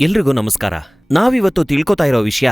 ಎಲ್ರಿಗೂ ನಮಸ್ಕಾರ. ನಾವಿವತ್ತು ತಿಳ್ಕೊತಾ ಇರೋ ವಿಷಯ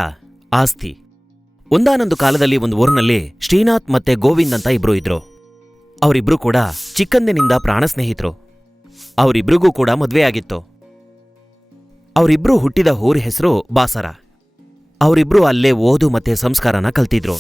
ಆಸ್ತಿ. ಒಂದಾನೊಂದು ಕಾಲದಲ್ಲಿ ಒಂದು ಊರಿನಲ್ಲಿ ಶ್ರೀನಾಥ್ ಮತ್ತೆ ಗೋವಿಂದ್ ಅಂತ ಇಬ್ರು ಇದ್ರು. ಅವರಿಬ್ರು ಕೂಡ ಚಿಕ್ಕಂದಿನಿಂದ ಪ್ರಾಣ ಸ್ನೇಹಿತರು. ಅವರಿಬ್ರಿಗೂ ಕೂಡ ಮದ್ವೆ ಆಗಿತ್ತು. ಅವರಿಬ್ರು ಹುಟ್ಟಿದ ಊರ ಹೆಸರು ಬಾಸರ. ಅವರಿಬ್ರು ಅಲ್ಲೇ ಓದು ಮತ್ತೆ ಸಂಸ್ಕಾರನ ಕಲ್ತಿದ್ರು.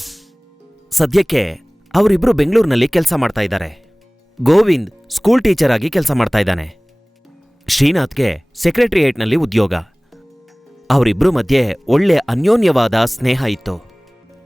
ಸದ್ಯಕ್ಕೆ ಅವರಿಬ್ರು ಬೆಂಗಳೂರಿನಲ್ಲಿ ಕೆಲಸ ಮಾಡ್ತಾ ಇದ್ದಾರೆ. ಗೋವಿಂದ್ ಸ್ಕೂಲ್ ಟೀಚರ್ ಆಗಿ ಕೆಲಸ ಮಾಡ್ತಾ ಇದ್ದಾನೆ. ಶ್ರೀನಾಥ್ಗೆ ಸೆಕ್ರೆಟರಿಯೇಟ್ನಲ್ಲಿ ಉದ್ಯೋಗ. ಅವರಿಬ್ರು ಮಧ್ಯೆ ಒಳ್ಳೆ ಅನ್ಯೋನ್ಯವಾದ ಸ್ನೇಹ ಇತ್ತು.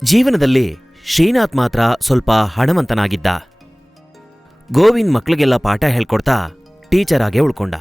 ಜೀವನದಲ್ಲಿ ಶ್ರೀನಾಥ್ ಮಾತ್ರ ಸ್ವಲ್ಪ ಹಣವಂತನಾಗಿದ್ದ. ಗೋವಿಂದ್ ಮಕ್ಕಳಿಗೆಲ್ಲ ಪಾಠ ಹೇಳ್ಕೊಡ್ತಾ ಟೀಚರ್ ಆಗೇ ಉಳ್ಕೊಂಡ.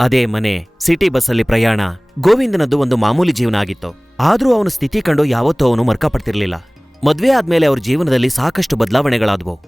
ಅದೇ ಮನೆ ಸಿಟಿ ಬಸ್ಸಲ್ಲಿ ಪ್ರಯಾಣ ಗೋವಿಂದನದ್ದು ಒಂದು ಮಾಮೂಲಿ ಜೀವನ ಆಗಿತ್ತು. ಆದರೂ ಅವನ ಸ್ಥಿತಿ ಕಂಡು ಯಾವತ್ತೂ ಅವನು ಮರ್ಕಪಡ್ತಿರ್ಲಿಲ್ಲ. ಮದ್ವೆ ಆದ್ಮೇಲೆ ಅವ್ರ ಜೀವನದಲ್ಲಿ ಸಾಕಷ್ಟು ಬದಲಾವಣೆಗಳಾದವು.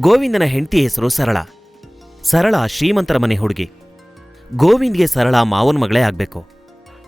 ಗೋವಿಂದನ ಹೆಂಡತಿ ಹೆಸರು ಸರಳ. ಸರಳ ಶ್ರೀಮಂತರ ಮನೆ ಹುಡುಗಿ. ಗೋವಿಂದ್ಗೆ ಸರಳ ಮಾವನ ಮಗಳೇ ಆಗ್ಬೇಕು.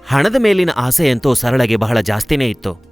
ಹಣದ ಮೇಲಿನ ಆಸೆಯಂತೂ ಸರಳಗೆ ಬಹಳ ಜಾಸ್ತಿನೇ ಇತ್ತು.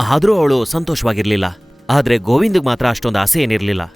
ಆದರೂ ಅವಳು ಸಂತೋಷವಾಗಿರಲಿಲ್ಲ. ಆದರೆ ಗೋವಿಂದ್ಗೆ ಮಾತ್ರ ಅಷ್ಟೊಂದು ಆಸೆ ಏನಿರಲಿಲ್ಲ.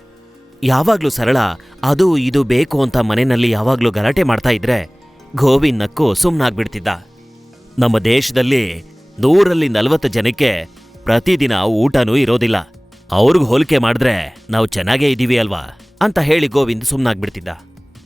ಯಾವಾಗ್ಲೂ ಸರಳ, ಅದು ಇದು ಬೇಕು ಅಂತ ಮನೆಯಲ್ಲಿ ಯಾವಾಗ್ಲೂ ಗಲಾಟೆ ಮಾಡ್ತಾ ಇದ್ರೆ ಗೋವಿಂದ್ ಸುಮ್ಮನಾಗ್ಬಿಡ್ತಿದ್ದ ನಮ್ಮ ದೇಶದಲ್ಲಿ ನೂರಲ್ಲಿ ನಲವತ್ತು ಜನಕ್ಕೆ ಪ್ರತಿದಿನ ಊಟನೂ ಇರೋದಿಲ್ಲ. ಅವ್ರಿಗೆ ಹೋಲಿಕೆ ಮಾಡಿದ್ರೆ ನಾವು ಚೆನ್ನಾಗೇ ಇದೀವಿ ಅಲ್ವಾ? ಅಂತ ಹೇಳಿ ಗೋವಿಂದ್ ಸುಮ್ಮನಾಗ್ಬಿಡ್ತಿದ್ದ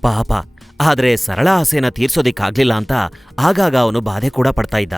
ಪಾಪ ಆದ್ರೆ ಸರಳ ಆಸೆನ ತೀರ್ಸೋದಿಕ್ಕಾಗ್ಲಿಲ್ಲ ಅಂತ ಆಗಾಗ ಅವನು ಬಾಧೆ ಕೂಡ ಪಡ್ತಾ ಇದ್ದ.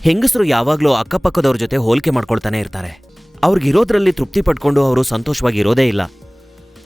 ಹೆಂಗಸರು ಯಾವಾಗಲೂ ಅಕ್ಕಪಕ್ಕದವ್ರ ಜೊತೆ ಹೋಲಿಕೆ ಮಾಡ್ಕೊಳ್ತಾನೆ ಇರ್ತಾರೆ. ಅವ್ರಿಗಿರೋದ್ರಲ್ಲಿ ತೃಪ್ತಿ ಪಡ್ಕೊಂಡು ಅವರು ಸಂತೋಷವಾಗಿ ಇರೋದೇ ಇಲ್ಲ.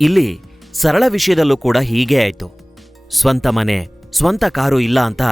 ಇಲ್ಲಿ ಸರಳ ವಿಷಯದಲ್ಲೂ ಕೂಡ ಹೀಗೇ ಆಯ್ತು. ಸ್ವಂತ ಮನೆ, ಸ್ವಂತ ಕಾರು ಇಲ್ಲ ಅಂತ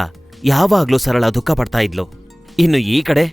ಯಾವಾಗ್ಲೂ ಸರಳ ದುಃಖ ಪಡ್ತಾ ಇದ್ಲು. ಇನ್ನು ಈ ಕಡೆ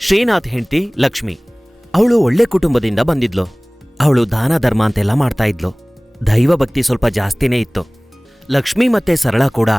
ಶ್ರೀನಾಥ್ ಹೆಂಡ್ತಿ ಲಕ್ಷ್ಮಿ. ಅವಳು ಒಳ್ಳೆ ಕುಟುಂಬದಿಂದ ಬಂದಿದ್ಲು. ಅವಳು ದಾನ ಧರ್ಮ ಅಂತೆಲ್ಲ ಮಾಡ್ತಾ ಇದ್ಲು. ದೈವಭಕ್ತಿ ಸ್ವಲ್ಪ ಜಾಸ್ತಿನೇ ಇತ್ತು. ಲಕ್ಷ್ಮಿ ಮತ್ತೆ ಸರಳ ಕೂಡ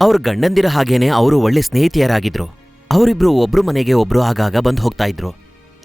ಅವ್ರ ಗಂಡಂದಿರ ಹಾಗೇನೆ ಅವರು ಒಳ್ಳೆ ಸ್ನೇಹಿತೆಯರಾಗಿದ್ರು. ಅವರಿಬ್ರು ಒಬ್ರು ಮನೆಗೆ ಒಬ್ರು ಆಗಾಗ ಬಂದು ಹೋಗ್ತಾ ಇದ್ರು.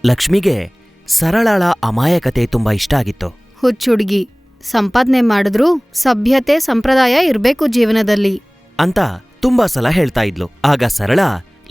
ಲಕ್ಷ್ಮಿಗೆ ಸರಳಳ ಅಮಾಯಕತೆ ತುಂಬಾ ಇಷ್ಟ ಆಗಿತ್ತು. ಹುಚ್ಚುಡುಗಿ ಸಂಪಾದನೆ ಮಾಡಿದ್ರು ಸಭ್ಯತೆ ಸಂಪ್ರದಾಯ ಇರ್ಬೇಕು ಜೀವನದಲ್ಲಿ. ಅಂತ ತುಂಬಾ ಸಲ ಹೇಳ್ತಾ ಇದ್ಲು. ಆಗ ಸರಳ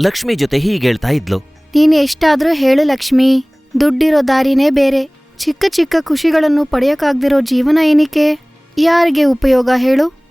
ಲಕ್ಷ್ಮಿ ಜೊತೆ ಹೀಗೇಳ್ತಾ ಇದ್ಲು. ನೀನು ಎಷ್ಟಾದ್ರೂ ಹೇಳು ಲಕ್ಷ್ಮಿ ದುಡ್ಡಿರೋ ದಾರಿನೇ ಬೇರೆ. ಚಿಕ್ಕ ಚಿಕ್ಕ ಖುಷಿಗಳನ್ನು ಪಡೆಯಕಾಗ್ದಿರೋ ಜೀವನ ಏನಿಕೆ ಯಾರಿಗೆ ಉಪಯೋಗ ಹೇಳು?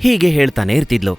ಹೀಗೆ ಹೇಳ್ತಾನೆ ಇರ್ತಿದ್ಲು.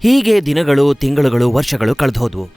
ಹೀಗೆ ದಿನಗಳು, ತಿಂಗಳುಗಳು, ವರ್ಷಗಳು ಕಳೆದೋದ್ವು.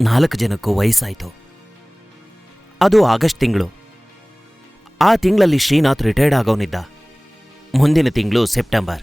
ನಾಲ್ಕು ಜನಕ್ಕೂ ವಯಸ್ಸಾಯಿತು. ಅದು ಆಗಸ್ಟ್ ತಿಂಗಳು. ಆ ತಿಂಗಳಲ್ಲಿ ಶ್ರೀನಾಥ್ ರಿಟೈರ್ಡ್ ಆಗೋನಿದ್ದ. ಮುಂದಿನ ತಿಂಗಳು ಸೆಪ್ಟೆಂಬರ್.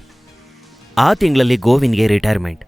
ಆ ತಿಂಗಳಲ್ಲಿ ಗೋವಿಂದ್ಗೆ ರಿಟೈರ್ಮೆಂಟ್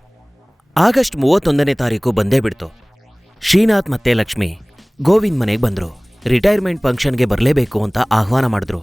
ಆಗಸ್ಟ್ ಮೂವತ್ತೊಂದನೇ ತಾರೀಕು ಬಂದೇ ಬಿಡ್ತು. ಶ್ರೀನಾಥ್ ಮತ್ತೆ ಲಕ್ಷ್ಮಿ ಗೋವಿಂದ್ ಮನೆಗೆ ಬಂದರು. ರಿಟೈರ್ಮೆಂಟ್ ಫಂಕ್ಷನ್ಗೆ ಬರಲೇಬೇಕು ಅಂತ ಆಹ್ವಾನ ಮಾಡಿದ್ರು.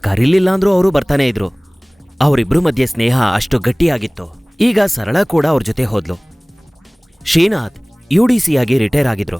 ಕರೀಲಿಲ್ಲ ಅಂದ್ರೂ ಅವರು ಬರ್ತಾನೆ ಇದ್ರು. ಅವರಿಬ್ರು ಮಧ್ಯೆ ಸ್ನೇಹ ಅಷ್ಟು ಗಟ್ಟಿಯಾಗಿತ್ತು. ಈಗ ಸರಳ ಕೂಡ ಅವ್ರ ಜೊತೆ ಹೋದ್ಲು. ಶ್ರೀನಾಥ್ ಯು ಡಿ ಸಿಯಾಗಿ ರಿಟೈರ್ ಆಗಿದ್ರು.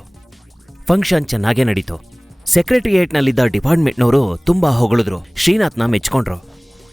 ಫಂಕ್ಷನ್ ಚೆನ್ನಾಗೇ ನಡೀತು. ಸೆಕ್ರೆಟರಿಯೇಟ್ನಲ್ಲಿದ್ದ ಡಿಪಾರ್ಟ್ಮೆಂಟ್ನವರು ತುಂಬಾ ಹೊಗಳಿದ್ರು. ಶ್ರೀನಾಥ್ನ ಮೆಚ್ಕೊಂಡ್ರು.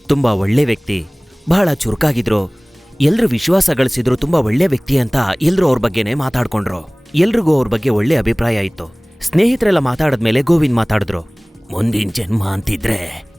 ತುಂಬಾ ಒಳ್ಳೆ ವ್ಯಕ್ತಿ. ಬಹಳ ಚುರುಕಾಗಿದ್ರು. ಎಲ್ರು ವಿಶ್ವಾಸ ಗಳಿಸಿದ್ರು ತುಂಬಾ ಒಳ್ಳೆ ವ್ಯಕ್ತಿ ಅಂತ ಎಲ್ರು ಅವ್ರ ಬಗ್ಗೆನೇ ಮಾತಾಡ್ಕೊಂಡ್ರು. ಎಲ್ರಿಗೂ ಅವ್ರ ಬಗ್ಗೆ ಒಳ್ಳೆ ಅಭಿಪ್ರಾಯ ಇತ್ತು. ಸ್ನೇಹಿತರೆಲ್ಲ ಮಾತಾಡದ್ಮೇಲೆ ಗೋವಿಂದ್ ಮಾತಾಡಿದ್ರು. ಮುಂದಿನ ಜನ್ಮ ಅಂತಿದ್ರೆ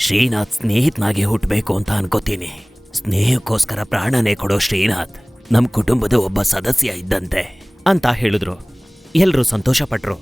ಶ್ರೀನಾಥ್ ಸ್ನೇಹಿತನಾಗಿ ಹುಟ್ಟಬೇಕು ಅಂತ ಅನ್ಕೋತೀನಿ. ಸ್ನೇಹಕ್ಕೋಸ್ಕರ ಪ್ರಾಣನೇ ಕೊಡೋ ಶ್ರೀನಾಥ್ ನಮ್ಮ ಕುಟುಂಬದ ಒಬ್ಬ ಸದಸ್ಯ ಇದ್ದಂತೆ ಅಂತ ಹೇಳಿದ್ರು. ಎಲ್ಲರೂ ಸಂತೋಷಪಟ್ರು.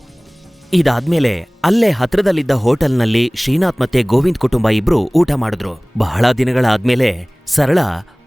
ಇದಾದ್ಮೇಲೆ ಅಲ್ಲೇ ಹತ್ರದಲ್ಲಿದ್ದ ಹೋಟೆಲ್ನಲ್ಲಿ ಶ್ರೀನಾಥ್ ಮತ್ತೆ ಗೋವಿಂದ್ ಕುಟುಂಬ ಇಬ್ರು ಊಟ ಮಾಡಿದ್ರು. ಬಹಳ ದಿನಗಳಾದ್ಮೇಲೆ ಸರಳ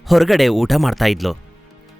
ಹೊರಗಡೆ ಊಟ ಮಾಡ್ತಾ ಇದ್ಲು.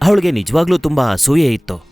ಅವಳಿಗೆ ನಿಜವಾಗ್ಲೂ ತುಂಬಾ ಅಸೂಯೆ ಇತ್ತು.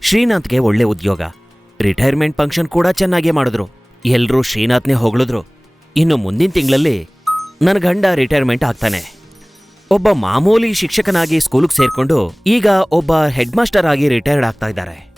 ಶ್ರೀನಾಥ್ಗೆ ಒಳ್ಳೆ ಉದ್ಯೋಗ. ರಿಟೈರ್ಮೆಂಟ್ ಫಂಕ್ಷನ್ ಕೂಡ ಚೆನ್ನಾಗೇ ಮಾಡಿದ್ರು. ಎಲ್ರೂ ಶ್ರೀನಾಥ್ನೇ ಹೊಗಳಿದ್ರು. ಇನ್ನು ಮುಂದಿನ ತಿಂಗಳಲ್ಲಿ ನನ್ನ ಗಂಡ ರಿಟೈರ್ಮೆಂಟ್ ಆಗ್ತಾನೆ. ಒಬ್ಬ ಮಾಮೂಲಿ ಶಿಕ್ಷಕನಾಗಿ ಸ್ಕೂಲಿಗೆ ಸೇರಿಕೊಂಡು ಈಗ ಒಬ್ಬ ಹೆಡ್ ಮಾಸ್ಟರ್ ಆಗಿ ರಿಟೈರ್ಡ್ ಆಗ್ತಾ ಇದ್ದಾರೆ.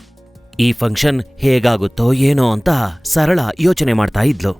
ಈ ಫಂಕ್ಷನ್ ಹೇಗಾಗುತ್ತೋ ಏನೋ ಅಂತ ಸರಳ ಯೋಚನೆ ಮಾಡ್ತಾ ಇದ್ಲು.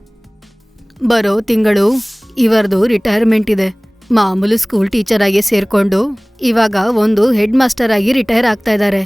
ಬರೋ ತಿಂಗಳು ಇವರದು ರಿಟೈರ್ಮೆಂಟ್ ಇದೆ. ಮಾಮೂಲು ಸ್ಕೂಲ್ ಟೀಚರ್ ಆಗಿ ಸೇರ್ಕೊಂಡು ಇವಾಗ ಒಂದು ಹೆಡ್ ಮಾಸ್ಟರ್ ಆಗಿ ರಿಟೈರ್ ಆಗ್ತಾ ಇದ್ದಾರೆ.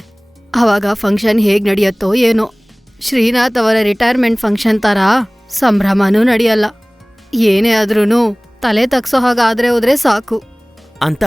ಅವಾಗ ಫಂಕ್ಷನ್ ಹೇಗ್ ನಡೆಯತ್ತೋ ಏನೋ. ಶ್ರೀನಾಥ್ ಅವರ ರಿಟೈರ್ಮೆಂಟ್ ಫಂಕ್ಷನ್ ತರ ಸಂಭ್ರಮನೂ ನಡೆಯಲ್ಲ. ಏನೇ ಆದ್ರೂ ತಲೆ ತಗ್ಸೋ ಹಾಗಾದ್ರೆ ಹೋದ್ರೆ ಸಾಕು. ಅಂತ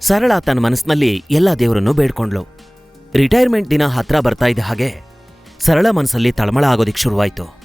ಸರಳ ತನ್ನ ಮನಸ್ಸಿನಲ್ಲಿ ಎಲ್ಲ ದೇವರನ್ನು ಬೇಡ್ಕೊಂಡ್ಳು. ರಿಟೈರ್ಮೆಂಟ್ ದಿನ ಹತ್ರ ಬರ್ತಾ ಇದ್ದ ಹಾಗೆ ಸರಳ ಮನಸ್ಸಲ್ಲಿ ತಳಮಳ ಆಗೋದಿಕ್ ಶುರುವಾಯ್ತು.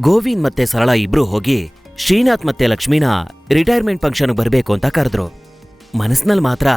ಗೋವಿಂದ್ ಮತ್ತೆ ಸರಳ ಇಬ್ರು ಹೋಗಿ ಶ್ರೀನಾಥ್ ಮತ್ತೆ ಲಕ್ಷ್ಮೀನ ರಿಟೈರ್ಮೆಂಟ್ ಫಂಕ್ಷನ್ಗೆ ಬರಬೇಕು ಅಂತ ಕರೆದ್ರು. ಮನಸ್ಸಿನಲ್ಲಿ ಮಾತ್ರ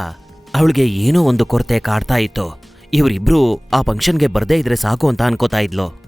ಅವಳಿಗೆ ಏನೋ ಒಂದು ಕೊರತೆ ಕಾಡ್ತಾ ಇತ್ತು. ಇವರಿಬ್ರು ಆ ಫಂಕ್ಷನ್ಗೆ ಬರದೇ ಇದ್ರೆ ಸಾಕು ಅಂತ ಅನ್ಕೋತಾ ಇದ್ಲು.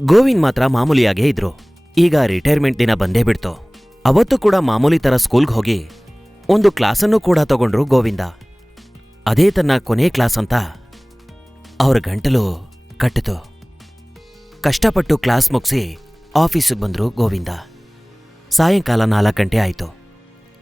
ಗೋವಿಂದ್ ಮಾತ್ರ ಮಾಮೂಲಿಯಾಗೇ ಇದ್ರು. ಈಗ ರಿಟೈರ್ಮೆಂಟ್ ದಿನ ಬಂದೇ ಬಿಡ್ತು. ಅವತ್ತು ಕೂಡ ಮಾಮೂಲಿ ತರ ಸ್ಕೂಲ್ಗೆ ಹೋಗಿ ಒಂದು ಕ್ಲಾಸನ್ನು ಕೂಡ ತಗೊಂಡ್ರು ಗೋವಿಂದ. ಅದೇ ತನ್ನ ಕೊನೆ ಕ್ಲಾಸ್ ಅಂತ ಅವ್ರ ಗಂಟಲು ಕಟ್ಟಿತು. ಕಷ್ಟಪಟ್ಟು ಕ್ಲಾಸ್ ಮುಗಿಸಿ ಆಫೀಸಿಗೆ ಬಂದ್ರು ಗೋವಿಂದ. ಸಾಯಂಕಾಲ ನಾಲ್ಕು ಗಂಟೆ ಆಯಿತು.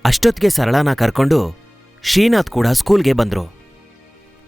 ಅಷ್ಟೊತ್ತಿಗೆ ಸರಳನ ಕರ್ಕೊಂಡು ಶ್ರೀನಾಥ್ ಕೂಡ ಸ್ಕೂಲ್ಗೆ ಬಂದ್ರು.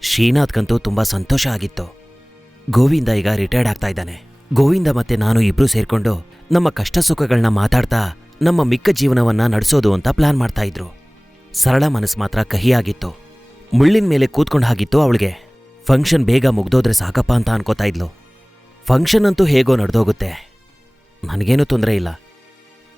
ಶ್ರೀನಾಥ್ಗಂತೂ ತುಂಬ ಸಂತೋಷ ಆಗಿತ್ತು. ಗೋವಿಂದ ಈಗ ರಿಟೈರ್ಡ್ ಆಗ್ತಾ ಇದ್ದಾನೆ. ಗೋವಿಂದ ಮತ್ತೆ ನಾನು ಇಬ್ರು ಸೇರ್ಕೊಂಡು ನಮ್ಮ ಕಷ್ಟ ಸುಖಗಳನ್ನ ಮಾತಾಡ್ತಾ ನಮ್ಮ ಮಿಕ್ಕ ಜೀವನವನ್ನ ನಡೆಸೋದು ಅಂತ ಪ್ಲಾನ್ ಮಾಡ್ತಾ ಇದ್ರು. ಸರಳ ಮನಸ್ಸು ಮಾತ್ರ ಕಹಿಯಾಗಿತ್ತು. ಮುಳ್ಳಿನ ಮೇಲೆ ಕೂತ್ಕೊಂಡು ಹಾಗಿತ್ತು ಅವಳಿಗೆ. ಫಂಕ್ಷನ್ ಬೇಗ ಮುಗ್ದೋದ್ರೆ ಸಾಕಪ್ಪ ಅಂತ ಅನ್ಕೋತಾ ಇದ್ಲು. ಫಂಕ್ಷನ್ ಅಂತೂ ಹೇಗೋ ನಡೆದೋಗುತ್ತೆ. ನನಗೇನೂ ತೊಂದರೆ ಇಲ್ಲ.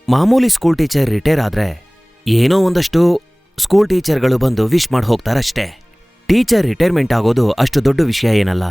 ಮಾಮೂಲಿ ಸ್ಕೂಲ್ ಟೀಚರ್ ರಿಟೈರ್ ಆದರೆ ಏನೋ ಒಂದಷ್ಟು ಸ್ಕೂಲ್ ಟೀಚರ್ಗಳು ಬಂದು ವಿಶ್ ಮಾಡಿ ಹೋಗ್ತಾರಷ್ಟೇ. ಟೀಚರ್ ರಿಟೈರ್ಮೆಂಟ್ ಆಗೋದು ಅಷ್ಟು ದೊಡ್ಡ ವಿಷಯ ಏನಲ್ಲ.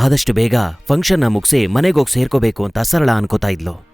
ಆದಷ್ಟು ಬೇಗ ಫಂಕ್ಷನ್ನ ಮುಗಿಸಿ ಮನೆಗೋಗಿ ಸೇರ್ಕೋಬೇಕು ಅಂತ ಸರಳ ಅನ್ಕೋತಾ ಇದ್ಲು.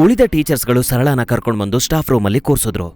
ಉಳಿದ ಟೀಚರ್ಸ್ಗಳು ಸರಳನ ಕರ್ಕೊಂಡು ಬಂದು ಸ್ಟಾಫ್ ರೂಮಲ್ಲಿ ಕೂರ್ಸಿದ್ರು.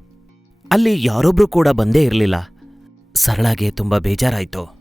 ಅಲ್ಲಿ ಯಾರೊಬ್ರು ಕೂಡ ಬಂದೇ ಇರಲಿಲ್ಲ. ಸರಳಾಗೆ ತುಂಬಾ ಬೇಜಾರಾಯ್ತು.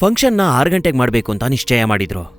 ಫಂಕ್ಷನ್ನ ಆರು ಗಂಟೆಗೆ ಮಾಡಬೇಕು ಅಂತ ನಿಶ್ಚಯ ಮಾಡಿದ್ರು.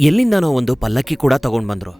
ಎಲ್ಲಿಂದನೋ ಒಂದು ಪಲ್ಲಕ್ಕಿ ಕೂಡ ತಗೊಂಡ್ ಬಂದ್ರು.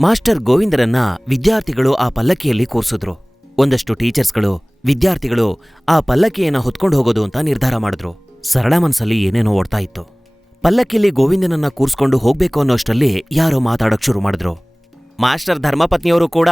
ಮಾಸ್ಟರ್ ಗೋವಿಂದರನ್ನ ವಿದ್ಯಾರ್ಥಿಗಳು ಆ ಪಲ್ಲಕ್ಕಿಯಲ್ಲಿ ಕೂರ್ಸಿದ್ರು. ಒಂದಷ್ಟು ಟೀಚರ್ಸ್ಗಳು, ವಿದ್ಯಾರ್ಥಿಗಳು ಆ ಪಲ್ಲಕ್ಕಿಯನ್ನ ಹೊತ್ಕೊಂಡು ಹೋಗೋದು ಅಂತ ನಿರ್ಧಾರ ಮಾಡಿದ್ರು. ಸರಳ ಮನಸ್ಸಲ್ಲಿ ಏನೇನೋ ಓಡ್ತಾ ಇತ್ತು. ಪಲ್ಲಕ್ಕಿಲಿ ಗೋವಿಂದನನ್ನ ಕೂರಿಸ್ಕೊಂಡು ಹೋಗ್ಬೇಕು ಅನ್ನೋಷ್ಟರಲ್ಲಿ ಯಾರೋ ಮಾತಾಡೋಕ್ ಶುರು ಮಾಡಿದ್ರು. ಮಾಸ್ಟರ್ ಧರ್ಮಪತ್ನಿಯವರು ಕೂಡ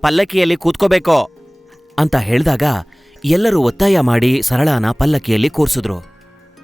ಪಲ್ಲಕ್ಕಿಯಲ್ಲಿ ಕೂತ್ಕೋಬೇಕು ಅಂತ ಹೇಳಿದಾಗ ಎಲ್ಲರೂ ಒತ್ತಾಯ ಮಾಡಿ ಸರಳಾನ ಪಲ್ಲಕ್ಕಿಯಲ್ಲಿ ಕೂರಿಸಿದ್ರು.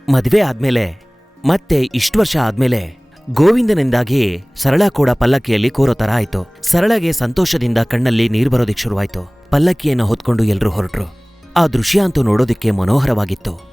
ಮದುವೆ ಆದ್ಮೇಲೆ, ಮತ್ತೆ ಇಷ್ಟು ವರ್ಷ ಆದ್ಮೇಲೆ ಗೋವಿಂದನಿಂದಾಗಿ ಸರಳ ಕೂಡ ಪಲ್ಲಕ್ಕಿಯಲ್ಲಿ ಕೂರೋ ತರ ಆಯ್ತು. ಸರಳಗೆ ಸಂತೋಷದಿಂದ ಕಣ್ಣಲ್ಲಿ ನೀರು ಬರೋದಿಕ್ ಶುರುವಾಯ್ತು. ಪಲ್ಲಕ್ಕಿಯನ್ನು ಹೊತ್ಕೊಂಡು ಎಲ್ರೂ ಹೊರಟ್ರು. ಆ ದೃಶ್ಯ ಅಂತೂ ನೋಡೋದಿಕ್ಕೆ ಮನೋಹರವಾಗಿತ್ತು.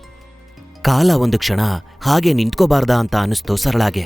ಕಾಲ ಒಂದು ಕ್ಷಣ ಹಾಗೆ ನಿಂತ್ಕೋಬಾರ್ದ ಅಂತ ಅನಿಸ್ತು ಸರಳಾಗೆ.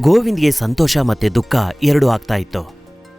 ಗೋವಿಂದ್ಗೆ ಸಂತೋಷ ಮತ್ತೆ ದುಃಖ ಎರಡೂ ಆಗ್ತಾ ಇತ್ತು.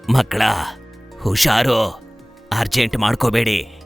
ಮಕ್ಕಳ, ಹುಷಾರು, ಅರ್ಜೆಂಟ್ ಮಾಡ್ಕೋಬೇಡಿ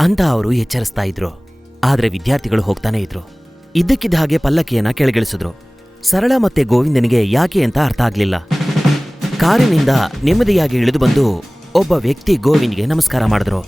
ಅಂತ ಅವರು ಎಚ್ಚರಿಸ್ತಾ ಇದ್ರು. ಆದ್ರೆ ವಿದ್ಯಾರ್ಥಿಗಳು ಹೋಗ್ತಾನೆ ಇದ್ರು. ಇದ್ದಕ್ಕಿದ್ದ ಹಾಗೆ ಪಲ್ಲಕ್ಕಿಯನ್ನ ಕೆಳಗಿಳಿಸಿದ್ರು. ಸರಳ ಮತ್ತೆ ಗೋವಿಂದನಿಗೆ ಯಾಕೆ ಅಂತ ಅರ್ಥ ಆಗ್ಲಿಲ್ಲ. ಕಾರಿನಿಂದ ನೆಮ್ಮದಿಯಾಗಿ ಇಳಿದು ಬಂದು ಒಬ್ಬ ವ್ಯಕ್ತಿ ಗೋವಿಂದ್ಗೆ ನಮಸ್ಕಾರ ಮಾಡಿದ್ರು.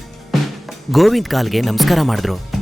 ಗೋವಿಂದ್ ಕಾಲ್ಗೆ ನಮಸ್ಕಾರ ಮಾಡಿದ್ರು.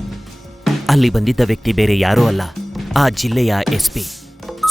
ಅಲ್ಲಿ ಬಂದಿದ್ದ ವ್ಯಕ್ತಿ ಬೇರೆ ಯಾರೂ ಅಲ್ಲ, ಆ ಜಿಲ್ಲೆಯ ಎಸ್ ಪಿ.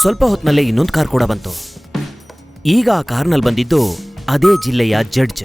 ಸ್ವಲ್ಪ ಹೊತ್ತಿನಲ್ಲೇ ಇನ್ನೊಂದು ಕಾರ್ ಕೂಡ ಬಂತು. ಈಗ ಆ ಕಾರ್ನಲ್ಲಿ ಬಂದಿದ್ದು ಅದೇ ಜಿಲ್ಲೆಯ ಜಡ್ಜ್,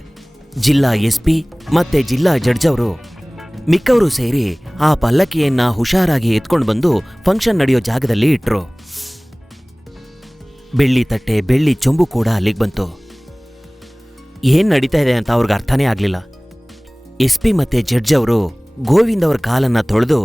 ಜಿಲ್ಲಾ ಎಸ್ ಪಿ ಮತ್ತೆ ಜಿಲ್ಲಾ ಜಡ್ಜ್ ಅವರು. ಮಿಕ್ಕವರು ಸೇರಿ ಆ ಪಲ್ಲಕ್ಕಿಯನ್ನ ಹುಷಾರಾಗಿ ಎತ್ಕೊಂಡು ಬಂದು ಫಂಕ್ಷನ್ ನಡೆಯೋ ಜಾಗದಲ್ಲಿ ಇಟ್ರು. ಬೆಳ್ಳಿ ತಟ್ಟೆ, ಬೆಳ್ಳಿ ಚೊಂಬು ಕೂಡ ಅಲ್ಲಿಗೆ ಬಂತು. ಏನ್ ನಡೀತಾ ಇದೆ ಅಂತ ಅವ್ರಿಗೆ ಅರ್ಥನೇ ಆಗ್ಲಿಲ್ಲ. ಎಸ್ ಪಿ ಮತ್ತೆ ಜಡ್ಜ್ ಅವರು ಗೋವಿಂದ್ ಅವ್ರ ಕಾಲನ್ನ ತೊಳೆದು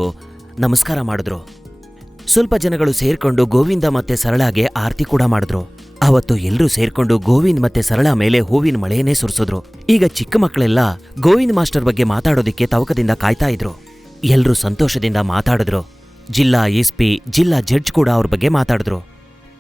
ನಮಸ್ಕಾರ ಮಾಡಿದ್ರು. ಸ್ವಲ್ಪ ಜನಗಳು ಸೇರ್ಕೊಂಡು ಗೋವಿಂದ ಮತ್ತೆ ಸರಳಾಗೆ ಆರತಿ ಕೂಡ ಮಾಡಿದ್ರು. ಅವತ್ತು ಎಲ್ಲರೂ ಸೇರ್ಕೊಂಡು ಗೋವಿಂದ್ ಮತ್ತೆ ಸರಳ ಮೇಲೆ ಹೂವಿನ ಮಳೆಯನ್ನೇ ಸುರಿಸಿದ್ರು. ಈಗ ಚಿಕ್ಕ ಮಕ್ಕಳೆಲ್ಲ ಗೋವಿಂದ್ ಮಾಸ್ಟರ್ ಬಗ್ಗೆ ಮಾತಾಡೋದಿಕ್ಕೆ ತವಕದಿಂದ ಕಾಯ್ತಾ ಇದ್ರು. ಎಲ್ಲರೂ ಸಂತೋಷದಿಂದ ಮಾತಾಡಿದ್ರು. ಜಿಲ್ಲಾ ಎಸ್ ಪಿ ಜಿಲ್ಲಾ ಜಡ್ಜ್ ಕೂಡ ಅವ್ರ ಬಗ್ಗೆ ಮಾತಾಡಿದ್ರು.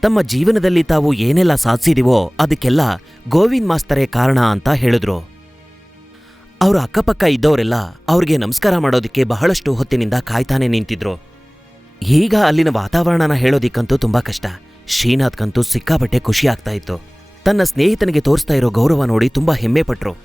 ತಮ್ಮ ಜೀವನದಲ್ಲಿ ತಾವು ಏನೆಲ್ಲ ಸಾಧಿಸಿದಿವೋ ಅದಕ್ಕೆಲ್ಲ ಗೋವಿಂದ್ ಮಾಸ್ತರೇ ಕಾರಣ ಅಂತ ಹೇಳಿದ್ರು. ಅವ್ರ ಅಕ್ಕಪಕ್ಕ ಇದ್ದವರೆಲ್ಲ ಅವ್ರಿಗೆ ನಮಸ್ಕಾರ ಮಾಡೋದಕ್ಕೆ ಬಹಳಷ್ಟು ಹೊತ್ತಿನಿಂದ ಕಾಯ್ತಾನೆ ನಿಂತಿದ್ರು. ಈಗ ಅಲ್ಲಿನ ವಾತಾವರಣನ ಹೇಳೋದಿಕ್ಕಂತೂ ತುಂಬಾ ಕಷ್ಟ. ಶ್ರೀನಾಥ್ಗಂತೂ ಸಿಕ್ಕಾಪಟ್ಟೆ ಖುಷಿ ಆಗ್ತಾ ಇತ್ತು. ತನ್ನ ಸ್ನೇಹಿತನಿಗೆ ತೋರಿಸ್ತಾ ಇರೋ ಗೌರವ ನೋಡಿ ತುಂಬಾ ಹೆಮ್ಮೆ ಪಟ್ರು.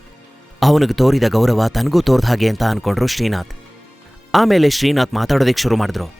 ಅವನಿಗೆ ತೋರಿದ ಗೌರವ ತನಗೂ ತೋರ್ದ ಹಾಗೆ ಅಂತ ಅನ್ಕೊಂಡ್ರು ಶ್ರೀನಾಥ್. ಆಮೇಲೆ ಶ್ರೀನಾಥ್ ಮಾತಾಡೋದಕ್ಕೆ ಶುರು ಮಾಡಿದ್ರು.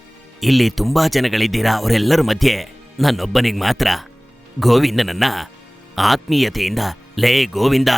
ಇಲ್ಲಿ ತುಂಬಾ ಜನಗಳಿದ್ದೀರಾ ಅವರೆಲ್ಲರ ಮಧ್ಯೆ? ನನ್ನೊಬ್ಬನಿಗೆ ಮಾತ್ರ. ಗೋವಿಂದನನ್ನ ಆತ್ಮೀಯತೆಯಿಂದ, ಲೇ ಗೋವಿಂದ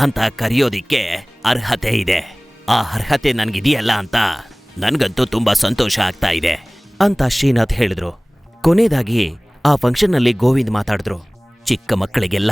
ಅಂತ ಕರೆಯೋದಿಕ್ಕೆ ಅರ್ಹತೆ ಇದೆ. ಆ ಅರ್ಹತೆ ನನ್ಗಿದೆಯಲ್ಲ ಅಂತ ನನಗಂತೂ ತುಂಬಾ ಸಂತೋಷ ಆಗ್ತಾ ಇದೆ ಅಂತ ಶ್ರೀನಾಥ್ ಹೇಳಿದ್ರು. ಕೊನೆಯದಾಗಿ ಆ ಫಂಕ್ಷನ್ನಲ್ಲಿ ಗೋವಿಂದ್ ಮಾತಾಡಿದ್ರು. ಚಿಕ್ಕ ಮಕ್ಕಳಿಗೆಲ್ಲ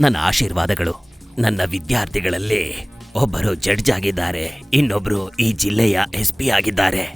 ನನ್ನ ಆಶೀರ್ವಾದಗಳು. ನನ್ನ ವಿದ್ಯಾರ್ಥಿಗಳಲ್ಲಿ ಒಬ್ಬರು ಜಡ್ಜ್ ಆಗಿದ್ದಾರೆ, ಇನ್ನೊಬ್ರು ಈ ಜಿಲ್ಲೆಯ ಎಸ್ ಪಿ ಆಗಿದ್ದಾರೆ.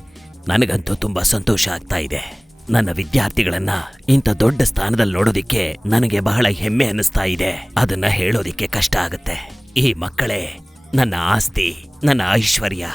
ನನಗಂತೂ ತುಂಬಾ ಸಂತೋಷ ಆಗ್ತಾ ಇದೆ. ನನ್ನ ವಿದ್ಯಾರ್ಥಿಗಳನ್ನ ಇಂಥ ದೊಡ್ಡ ಸ್ಥಾನದಲ್ಲಿ ನೋಡೋದಿಕ್ಕೆ ನನಗೆ ಬಹಳ ಹೆಮ್ಮೆ ಅನ್ನಿಸ್ತಾ ಇದೆ. ಅದನ್ನ ಹೇಳೋದಿಕ್ಕೆ ಕಷ್ಟ ಆಗುತ್ತೆ. ಈ ಮಕ್ಕಳೇ, ನನ್ನ ಆಸ್ತಿ, ನನ್ನ ಐಶ್ವರ್ಯ,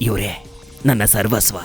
ಇವರೇ, ನನ್ನ ಸರ್ವಸ್ವ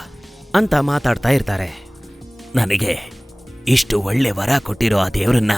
ಅಂತ ಮಾತಾಡ್ತಾ ಇರ್ತಾರೆ. ನನಗೆ ಇಷ್ಟು ಒಳ್ಳೆ ವರ ಕೊಟ್ಟಿರೋ ಆ ದೇವರನ್ನ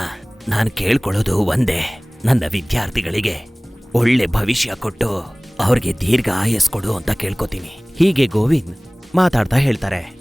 ನಾನು ಕೇಳ್ಕೊಳ್ಳೋದು ಒಂದೇ. ನನ್ನ ವಿದ್ಯಾರ್ಥಿಗಳಿಗೆ ಒಳ್ಳೆ ಭವಿಷ್ಯ ಕೊಟ್ಟು ಅವ್ರಿಗೆ ದೀರ್ಘ ಆಯಸ್ ಕೊಡು ಅಂತ ಕೇಳ್ಕೊತೀನಿ. ಹೀಗೆ ಗೋವಿಂದ್ ಮಾತಾಡ್ತಾ ಹೇಳ್ತಾರೆ.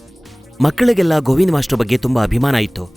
ಮಕ್ಕಳಿಗೆಲ್ಲ ಗೋವಿಂದ್ ಮಾಸ್ಟರ್ ಬಗ್ಗೆ ತುಂಬಾ ಅಭಿಮಾನ ಇತ್ತು.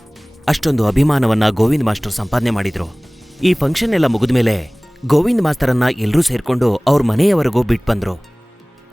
ಅಷ್ಟೊಂದು ಅಭಿಮಾನವನ್ನ ಗೋವಿಂದ್ ಮಾಸ್ಟರ್ ಸಂಪಾದನೆ ಮಾಡಿದ್ರು. ಈ ಫಂಕ್ಷನ್ ಎಲ್ಲ ಮುಗಿದ್ಮೇಲೆ ಗೋವಿಂದ್ ಮಾಸ್ತರನ್ನ ಎಲ್ಲರೂ ಸೇರಿಕೊಂಡು ಅವ್ರ ಮನೆಯವರೆಗೂ ಬಿಟ್ ಬಂದ್ರು.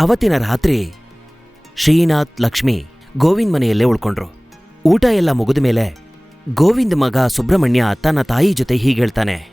ಅವತ್ತಿನ ರಾತ್ರಿ ಶ್ರೀನಾಥ್ ಲಕ್ಷ್ಮಿ ಗೋವಿಂದ್ ಮನೆಯಲ್ಲೇ ಉಳ್ಕೊಂಡ್ರು. ಊಟ ಎಲ್ಲ ಮುಗಿದ ಮೇಲೆ ಗೋವಿಂದ್ ಮಗ ಸುಬ್ರಹ್ಮಣ್ಯ ತನ್ನ ತಾಯಿ ಜೊತೆ ಹೀಗೆ ಹೇಳ್ತಾನೆ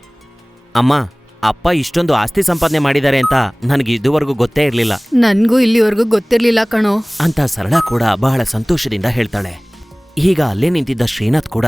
ಅಮ್ಮ ಅಪ್ಪ ಇಷ್ಟೊಂದು ಆಸ್ತಿ ಸಂಪಾದನೆ ಮಾಡಿದ್ದಾರೆ ಅಂತ ನನಗೆ ಇದುವರೆಗೂ ಗೊತ್ತೇ ಇರಲಿಲ್ಲ. ನನ್ಗೂ ಇಲ್ಲಿವರೆಗೂ ಗೊತ್ತಿರ್ಲಿಲ್ಲ ಕಣೋ. ಅಂತ ಸರಳ ಕೂಡ ಬಹಳ ಸಂತೋಷದಿಂದ ಹೇಳ್ತಾಳೆ. ಈಗ ಅಲ್ಲೇ ನಿಂತಿದ್ದ ಶ್ರೀನಾಥ್ ಕೂಡ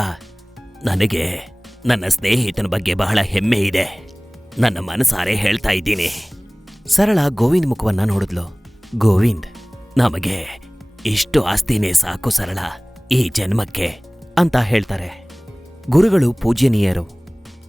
ನನಗೆ ನನ್ನ ಸ್ನೇಹಿತನ ಬಗ್ಗೆ ಬಹಳ ಹೆಮ್ಮೆ ಇದೆ. ನನ್ನ ಮನಸಾರೆ ಹೇಳ್ತಾ ಇದ್ದೀನಿ. ಸರಳ ಗೋವಿಂದ್ ಮುಖವನ್ನ ನೋಡಿದ್ಲು. ಗೋವಿಂದ್, ನಮಗೆ ಇಷ್ಟು ಆಸ್ತಿನೇ ಸಾಕು ಸರಳ, ಈ ಜನ್ಮಕ್ಕೆ ಅಂತ ಹೇಳ್ತಾರೆ. ಗುರುಗಳು ಪೂಜ್ಯನೀಯರು.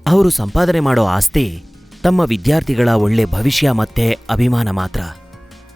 ಅವರು ಸಂಪಾದನೆ ಮಾಡೋ ಆಸ್ತಿ ತಮ್ಮ ವಿದ್ಯಾರ್ಥಿಗಳ ಒಳ್ಳೆ ಭವಿಷ್ಯ ಮತ್ತೆ ಅಭಿಮಾನ ಮಾತ್ರ.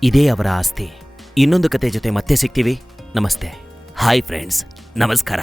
ಇದೇ ಅವರ ಆಸ್ತಿ. ಇನ್ನೊಂದು ಕತೆ ಜೊತೆ ಮತ್ತೆ ಸಿಗ್ತೀವಿ. ನಮಸ್ತೆ. ಹಾಯ್ ಫ್ರೆಂಡ್ಸ್, ನಮಸ್ಕಾರ.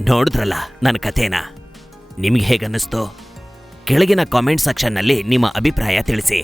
ನೋಡಿದ್ರಲ್ಲ ನನ್ನ ಕಥೆನ? ನಿಮ್ಗೆ ಹೇಗನ್ನಿಸ್ತು? ಕೆಳಗಿನ ಕಾಮೆಂಟ್ ಸೆಕ್ಷನ್ನಲ್ಲಿ ನಿಮ್ಮ ಅಭಿಪ್ರಾಯ ತಿಳಿಸಿ.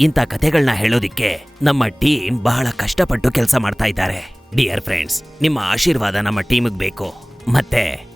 ಇಂಥ ಕಥೆಗಳನ್ನ ಹೇಳೋದಿಕ್ಕೆ ನಮ್ಮ ಟೀಮ್ ಬಹಳ ಕಷ್ಟಪಟ್ಟು ಕೆಲಸ ಮಾಡ್ತಾ ಇದ್ದಾರೆ. ಡಿಯರ್ ಫ್ರೆಂಡ್ಸ್ ನಿಮ್ಮ ಆಶೀರ್ವಾದ ನಮ್ಮ ಟೀಮಿಗೆ ಬೇಕು. ಮತ್ತೆ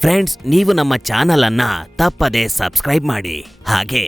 ಫ್ರೆಂಡ್ಸ್ ನೀವು ನಮ್ಮ ಚಾನಲ್ ಅನ್ನ ತಪ್ಪದೆ ಸಬ್ಸ್ಕ್ರೈಬ್ ಮಾಡಿ. ಹಾಗೆ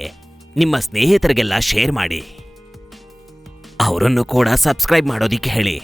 ನಿಮ್ಮ ಸ್ನೇಹಿತರಿಗೆಲ್ಲ ಶೇರ್ ಮಾಡಿ. ಅವರನ್ನು ಕೂಡ ಸಬ್ಸ್ಕ್ರೈಬ್ ಮಾಡೋದಿಕ್ಕೆ ಹೇಳಿ.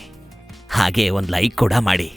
ಹಾಗೆ ಒಂದು ಲೈಕ್ ಕೂಡ ಮಾಡಿ.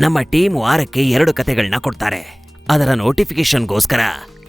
ನಮ್ಮ ಟೀಮ್ ವಾರಕ್ಕೆ ಎರಡು ಕಥೆಗಳನ್ನ ಕೊಡ್ತಾರೆ. ಅದರ ನೋಟಿಫಿಕೇಶನ್ಗೋಸ್ಕರ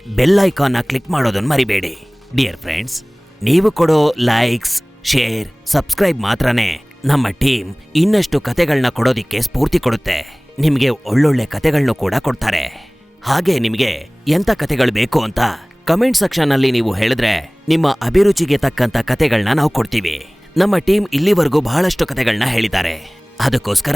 ಬೆಲ್ ಐಕಾನ್ನ ಕ್ಲಿಕ್ ಮಾಡೋದನ್ನು ಮರಿಬೇಡಿ. ಡಿಯರ್ ಫ್ರೆಂಡ್ಸ್ ನೀವು ಕೊಡೋ ಲೈಕ್ಸ್ ಶೇರ್ ಸಬ್ಸ್ಕ್ರೈಬ್ ಮಾತ್ರನೇ ನಮ್ಮ ಟೀಮ್ ಇನ್ನಷ್ಟು ಕತೆಗಳನ್ನ ಕೊಡೋದಿಕ್ಕೆ ಸ್ಫೂರ್ತಿ ಕೊಡುತ್ತೆ. ನಿಮಗೆ ಒಳ್ಳೊಳ್ಳೆ ಕತೆಗಳನ್ನು ಕೂಡ ಕೊಡ್ತಾರೆ. ಹಾಗೆ ನಿಮಗೆ ಎಂಥ ಕತೆಗಳು ಬೇಕು ಅಂತ ಕಮೆಂಟ್ ಸೆಕ್ಷನ್ನಲ್ಲಿ ನೀವು ಹೇಳಿದ್ರೆ ನಿಮ್ಮ ಅಭಿರುಚಿಗೆ ತಕ್ಕಂಥ ಕತೆಗಳನ್ನ ನಾವು ಕೊಡ್ತೀವಿ. ನಮ್ಮ ಟೀಮ್ ಇಲ್ಲಿವರೆಗೂ ಬಹಳಷ್ಟು ಕತೆಗಳನ್ನ ಹೇಳಿದ್ದಾರೆ. ಅದಕ್ಕೋಸ್ಕರ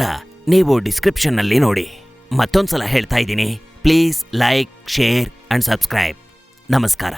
ನೀವು ಡಿಸ್ಕ್ರಿಪ್ಷನ್ನಲ್ಲಿ ನೋಡಿ. ಮತ್ತೊಂದ್ಸಲ ಹೇಳ್ತಾ ಇದ್ದೀನಿ. Please like share and subscribe ನಮಸ್ಕಾರ